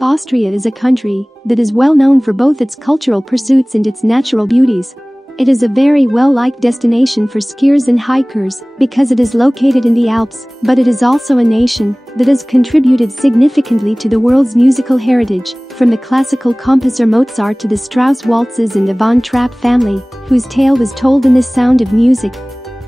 Austria is a country that is well known for both its cultural pursuits and its natural beauties. It is a very well-liked destination for skiers and hikers because it is located in the Alps, but it is also a nation that has contributed significantly to the world's musical heritage, from the classical composer Mozart to the Strauss waltzes and the von Trapp family, whose tale was told in the sound of music.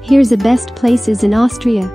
Here's the best places in Austria.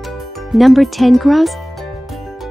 Number 10 Graz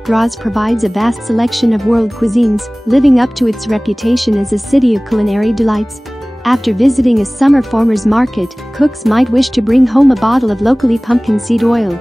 Graz provides a vast selection of world cuisines, living up to its reputation as a city of culinary delights. After visiting a summer farmer's market, cooks might wish to bring home a bottle of locally pumpkin seed oil.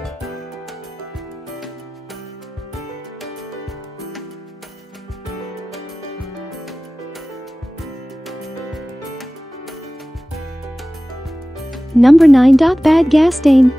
Number 9. Bad Gastein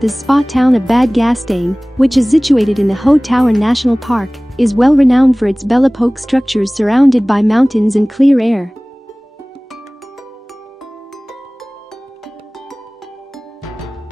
the spa town of Bad Gastein, which is situated in the Hohe Tauern National Park, is well renowned for its Belle Epoque structures surrounded by mountains and clear air.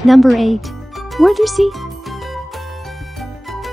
Number 8. Wörthersee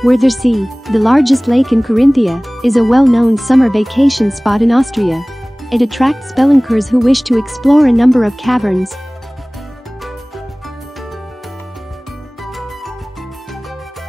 Wörthersee, the largest lake in Carinthia, is a well-known summer vacation spot in Austria. It attracts spelunker who wish to explore a number of caverns,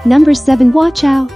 Number 7 Wachau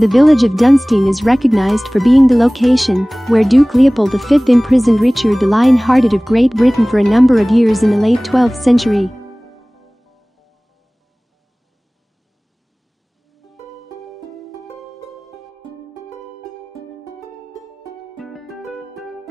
The village of Dürnstein is recognized for being the location where Duke Leopold V imprisoned Richard the Lion-Hearted of Great Britain for a number of years in the late 12th century.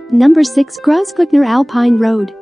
Number 6 Großglockner Alpine Road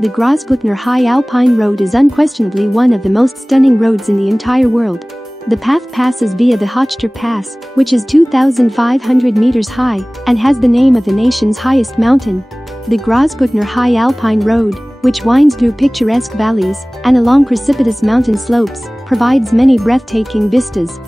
the Großglockner High Alpine Road is unquestionably one of the most stunning roads in the entire world. The path passes via the Hochster Pass, which is 2,500 meters high and has the name of the nation's highest mountain. The Großglockner High Alpine Road, which winds through picturesque valleys and along precipitous mountain slopes, provides many breathtaking vistas.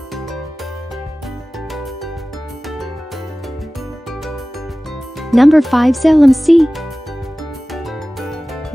Number 5 Zell am See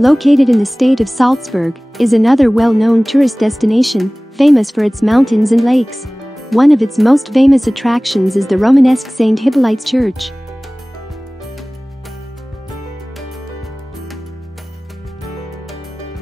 located in the state of Salzburg, is another well-known tourist destination, famous for its mountains and lakes. One of its most famous attractions is the Romanesque St. Hippolyte's Church.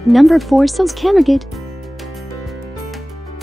Number 4 Salzkammergut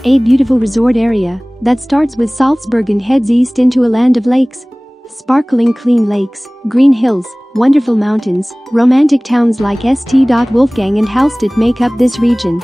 A beautiful resort area that starts with Salzburg and heads east into a land of lakes, Sparkling clean lakes, green hills, wonderful mountains, romantic towns like St. Wolfgang and Hallstatt make up this region.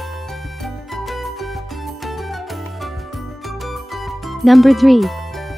Number 3.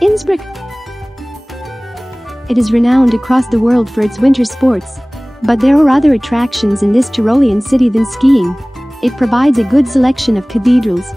Innsbruck It is renowned across the world for its winter sports. But there are other attractions in this Tyrolean city than skiing. It provides a good selection of cathedrals,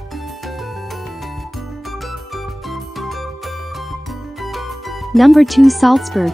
Number 2 Salzburg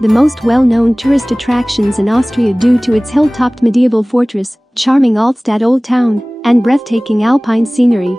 The most well-known tourist attractions in Austria due to its hill-topped medieval fortress, charming Altstadt Old Town, and breathtaking alpine scenery.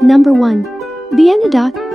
Number 1. Vienna Dock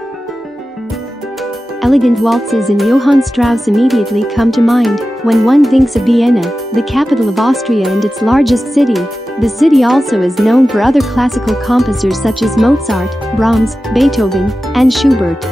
Elegant waltzes and Johann Strauss immediately come to mind when one thinks of Vienna, the capital of Austria and its largest city. The city also is known for other classical composers such as Mozart, Brahms, Beethoven, and Schubert.